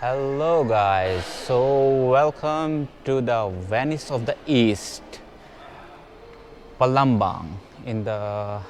Hello, guys. So, welcome to the Venice of the East, Palembang, in the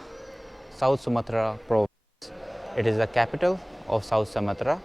South Sumatra province. It is the capital of South Sumatra.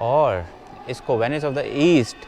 और इसको Venice of the East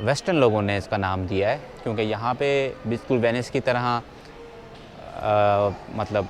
western लोगों ने इसका नाम दिया है क्योंकि यहाँ पे बिल्कुल वेनिस की तरह आ, मतलब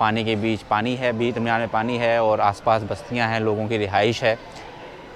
पानी के बीच पानी है बीच दरमियान में पानी है और आसपास बस्तियाँ हैं लोगों की रिहाइश है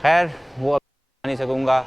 खैर वो नहीं सकूँगा।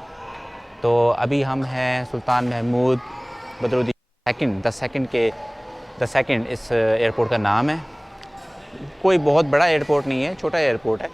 तो अभी हम हैं Sultan Mahmud Badruddin second the second के द सेकंड इस एयरपोर्ट का नाम है। कोई बहुत बड़ा एयरपोर्ट नहीं है छोटा एयरपोर्ट है।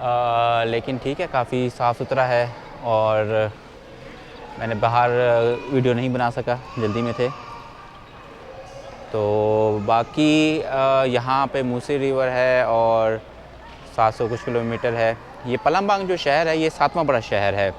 आ, लेकिन ठीक है काफ़ी साफ़ सुथरा है और मैंने बाहर वीडियो नहीं बना सका जल्दी में थे। तो बाकी यहाँ पे मूसी रिवर है और 700 कुछ किलोमीटर है। ये पलम्बांग जो शहर है, ये सातवां बड़ा शहर है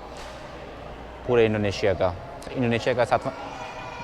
पूरे इंडोनेशिया का। इंडोनेशिया का सातवां,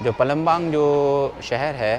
जो पलम्बांग जो शहर है,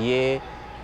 ये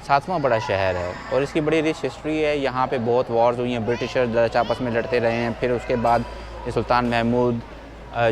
सातवां बड़ा शहर है। और इसकी बड़ी रिच हिस्ट्री है, यहाँ पे बहुत वॉर्स हुई हैं, ब्रिटिशर आपस में लड़ते रहे हैं। फिर उसके बाद सुल्तान महमूद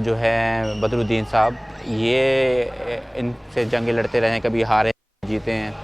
जो है, बदरुद्दीन साहब, ये इनसे जंगे लड़ते रहे हैं, कभी हारे जीते हैं।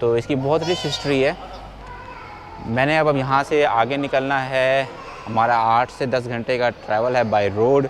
तो इसकी बहुत रिच हिस्ट्री है। मैंने अब अब यहाँ से आगे निकलना है। हमारा आठ से दस घंटे का ट्रैवल है बाय रोड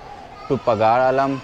टू पगार आलम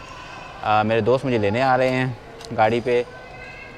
मेरे दोस्त मुझे लेने आ रहे हैं गाड़ी पे।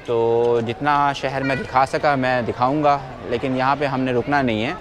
तो जितना शहर में दिखा सका मैं दिखाऊँगा, लेकिन यहाँ पे हमने रुकना नहीं है,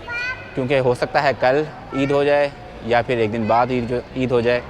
क्योंकि हो सकता है कल ईद हो जाए या फिर एक दिन बाद ईद ईद हो जाए।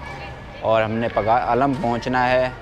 और हमने पगार आलम पहुँचना है।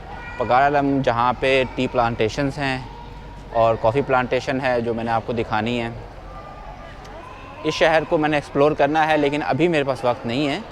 पगार आलम जहाँ पे टी प्लांटेशंस हैं और कॉफ़ी प्लांटेशन है जो मैंने आपको दिखानी है। इस शहर को मैंने एक्सप्लोर करना है, लेकिन अभी मेरे पास वक्त नहीं है।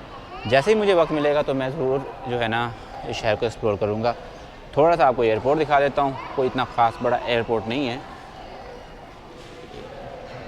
जैसे ही मुझे वक्त मिलेगा तो मैं ज़रूर जो है ना, इस शहर को एक्सप्लोर करूँगा। थोड़ा सा आपको एयरपोर्ट दिखा देता हूँ। कोई इतना ख़ास बड़ा एयरपोर्ट नहीं है।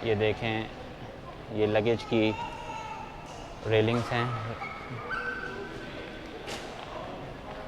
ये देखें, ये लगेज की रेलिंग्स हैं।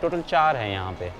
टोटल चार हैं यहाँ पे।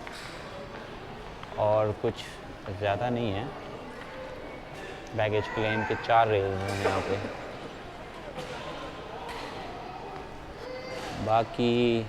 और कुछ ज़्यादा नहीं है। बैगेज क्लेम के चार रेल हैं यहाँ पे। बाकी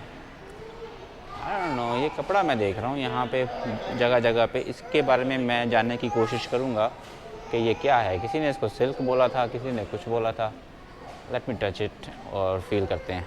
नो ये कपड़ा मैं देख रहा हूँ यहाँ पे जगह जगह पे। इसके बारे में मैं जानने की कोशिश करूँगा कि ये क्या है। किसी ने इसको सिल्क बोला था किसी ने कुछ बोला था। लेट मी टच इट और फील करते हैं।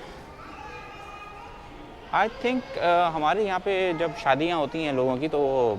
आई थिंक uh, हमारे यहाँ पे जब शादियाँ होती हैं लोगों की तो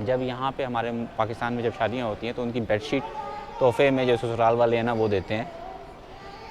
जब यहाँ पे हमारे पाकिस्तान में जब शादियाँ होती हैं तो उनकी बेडशीट तोहफे में जो ससुराल वाले हैं ना वो देते हैं।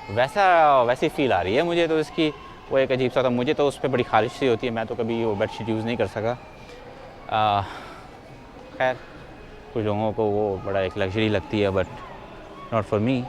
वैसा, वैसी फ़ील आ रही है मुझे तो इसकी, वो एक अजीब सा था मुझे तो उस पर बड़ी खारिश सी होती है, मैं तो कभी वो बेडशीट यूज़ नहीं कर सका। खैर, कुछ लोगों को वो बड़ा एक लग्जरी लगती है but not for me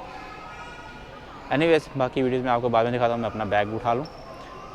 anyways बाकी वीडियोज़ में आपको बाद में दिखाता हूँ, मैं अपना बैग उठा लूँ,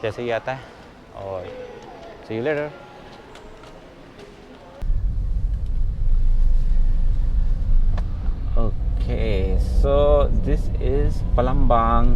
जैसे ही आता है, और C letter Okay, so this is Palembang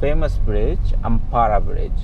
famous bridge, Ampara Bridge.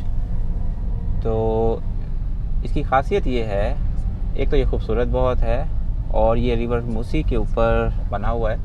तो इसकी खासियत ये है एक तो ये खूबसूरत बहुत है और ये रिवर मूसी के ऊपर बना हुआ है।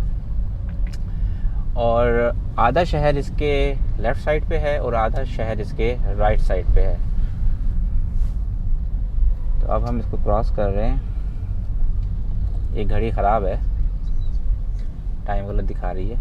और आधा शहर इसके लेफ़्ट साइड पे है और आधा शहर इसके राइट साइड पे है। तो अब हम इसको क्रॉस कर रहे हैं। ये घड़ी ख़राब है। टाइम गलत दिखा रही है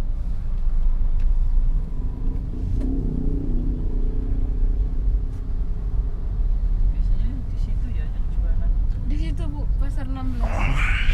Di situ Bu, pasar 16.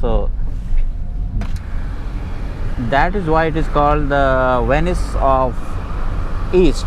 so that is why it is called the Venice of East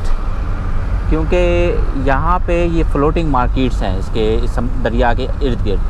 क्योंकि यहाँ पे ये फ्लोटिंग मार्केट्स हैं इसके, इस दरिया के इर्द गिर्द।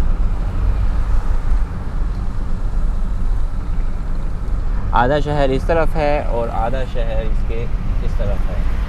आधा शहर इस तरफ़ है और आधा शहर इसके इस तरफ़ है।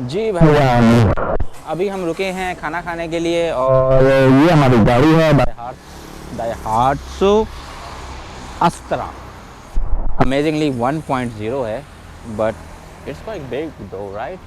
जी भाई। अभी हम रुके हैं खाना खाने के लिए और ये हमारी गाड़ी है। डायहाट्सु अस्त्रा अमेजिंगली 1.0 है but it's quite big though right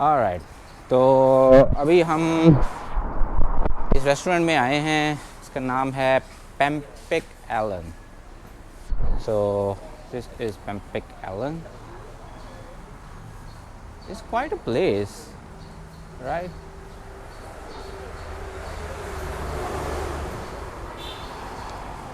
alright तो अभी हम इस रेस्टोरेंट में आए हैं। इसका नाम है पेम्पिक एलन सो दिस इज़ पेम्पिक एलन It's quite a place, right?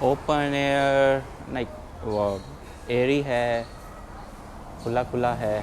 Open air like वो एरी है खुला खुला है।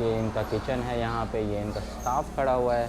ये इनका किचन है यहाँ पे ये इनका स्टाफ खड़ा हुआ है।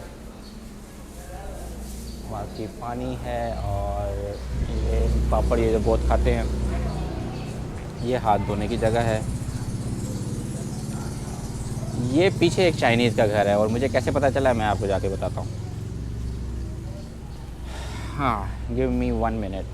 बाकी पानी है और ये पापड़ ये जो बहुत खाते हैं ये हाथ धोने की जगह है। ये पीछे एक चाइनीज़ का घर है और मुझे कैसे पता चला मैं आपको जाके बताता हूँ। हाँ गिव मी वन मिनट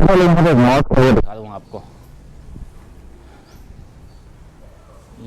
दिखा दूँ आपको।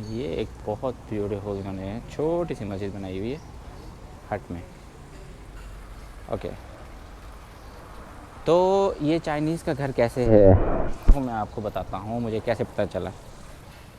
ये एक बहुत ब्यूटीफुल इन्होंने छोटी सी मस्जिद बनाई हुई है हट में। ओके तो ये चाइनीज़ का घर कैसे है? वो मैं आपको बताता हूँ मुझे कैसे पता चला।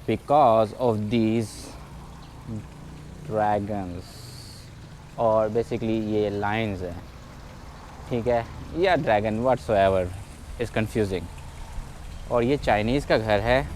बिकॉज़ ऑफ़ दीज ड्रैगन्स और बेसिकली ये लाइंस हैं। ठीक है? या dragon what's ever is confusing और ये चाइनीज़ का घर है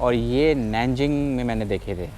और ये नैनजिंग में मैंने देखे थे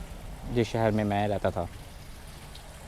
जिस शहर में मैं रहता था।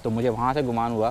तो मुझे वहाँ से गुमान हुआ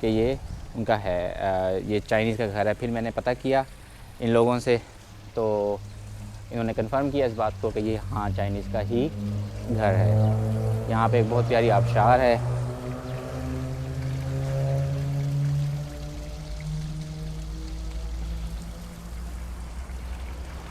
कि ये उनका है ये चाइनीज़ का घर है। फिर मैंने पता किया इन लोगों से तो इन्होंने कंफर्म किया इस बात को कि ये हाँ चाइनीज़ का ही घर है। यहाँ पे एक बहुत प्यारी आबशार है।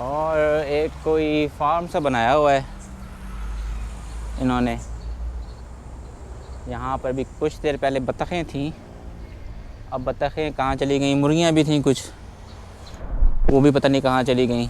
और एक कोई फार्म सा बनाया हुआ है इन्होंने। यहाँ पर भी कुछ देर पहले बतखें थीं। अब बतखें कहाँ चली गई? मुर्गियाँ भी थीं कुछ। वो भी पता नहीं कहाँ चली गई।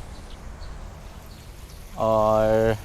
और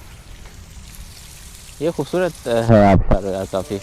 ये खूबसूरत है आपका यार काफ़ी।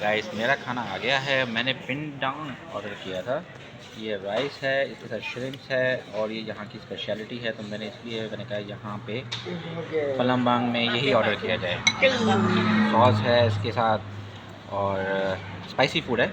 गाइस मेरा खाना आ गया है। मैंने पिन डाउन ऑर्डर किया था। ये राइस है इसके साथ श्रिम्स है और ये यहाँ की स्पेशलिटी है तो मैंने इसलिए मैंने कहा यहाँ पे पलम्बांग में यही ऑर्डर किया जाए। सॉस है इसके साथ और स्पाइसी फ़ूड है।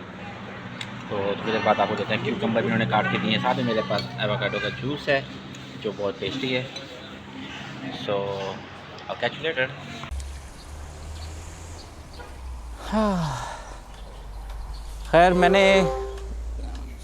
तो थोड़ी देर बाद आपको देते हैं क्यूकम्बर भी उन्होंने काट के दिए साथ ही मेरे पास एवोकाडो का जूस है जो बहुत टेस्टी है। सो और कैचुलेटर खैर मैंने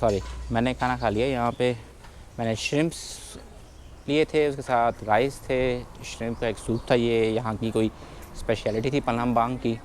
सॉरी मैंने खाना खा लिया यहाँ पे। मैंने श्रिम्प्स लिए थे, उसके साथ राइस थे। श्रिम्प का एक सूप था ये, यहाँ की कोई स्पेशलिटी थी पलम बांग की।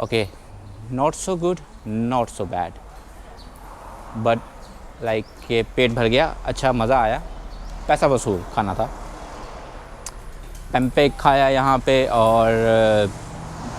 Okay not so good not so bad but like के पेट भर गया अच्छा मज़ा आया। पैसा वसूल, खाना था। पेम्पेक खाया यहाँ पे और,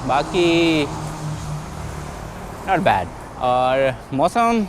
बाकी नॉट बैड और मौसम?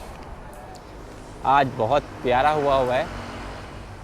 आज बहुत प्यारा हुआ हुआ है।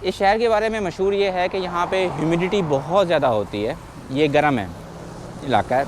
इस शहर के बारे में मशहूर ये है कि यहाँ पे ह्यूमिडिटी बहुत ज़्यादा होती है। ये गर्म है इलाका है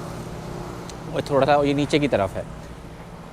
और थोड़ा सा ये नीचे की तरफ़ है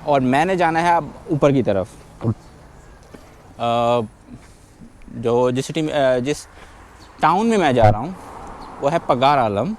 और मैंने जाना है अब ऊपर की तरफ़। आ, जो जिस सिटी जिस टाउन में मैं जा रहा हूँ वो है पगार आलम।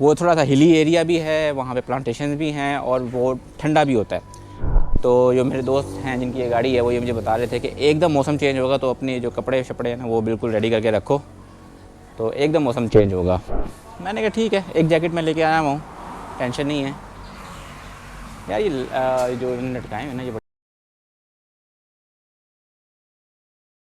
वो थोड़ा सा हिली एरिया भी है वहाँ पे प्लांटेशन भी हैं और वो ठंडा भी होता है। तो जो मेरे दोस्त हैं, जिनकी ये गाड़ी है, वो ये मुझे बता रहे थे कि एकदम मौसम चेंज होगा तो अपने जो कपड़े शपड़े हैं ना, वो बिल्कुल रेडी करके रखो। तो एकदम मौसम चेंज होगा। मैंने कहा, ठीक है, एक जैकेट मैं लेके आया हूँ टेंशन नहीं है। यार, ये जो लटकाए हैं ना, ये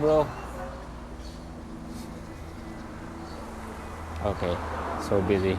bro. Okay, so busy.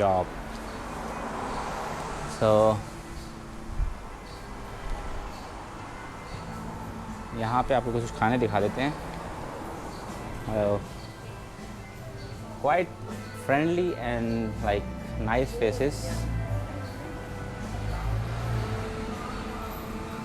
Job. So, यहाँ पे आपको कुछ खाने दिखा देते हैं। Quite friendly and like nice faces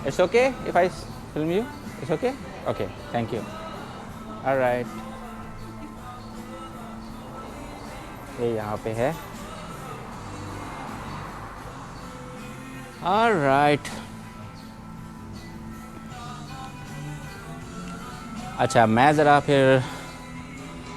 okay if I s- film you? It's okay? Okay, thank you. All right. ये यहाँ पे है All right. अच्छा मैं ज़रा फिर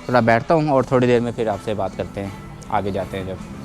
थोड़ा बैठता हूँ और थोड़ी देर में फिर आपसे बात करते हैं आगे जाते हैं जब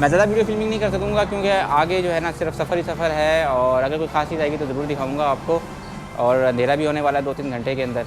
मैं ज़्यादा वीडियो फिल्मिंग नहीं कर सकूँगा क्योंकि आगे जो है ना सिर्फ़ सफ़र ही सफ़र है और अगर कोई खास चीज़ आएगी तो ज़रूर दिखाऊँगा आपको और अंधेरा भी होने वाला है दो तीन घंटे के अंदर।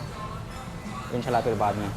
इन फिर बाद में।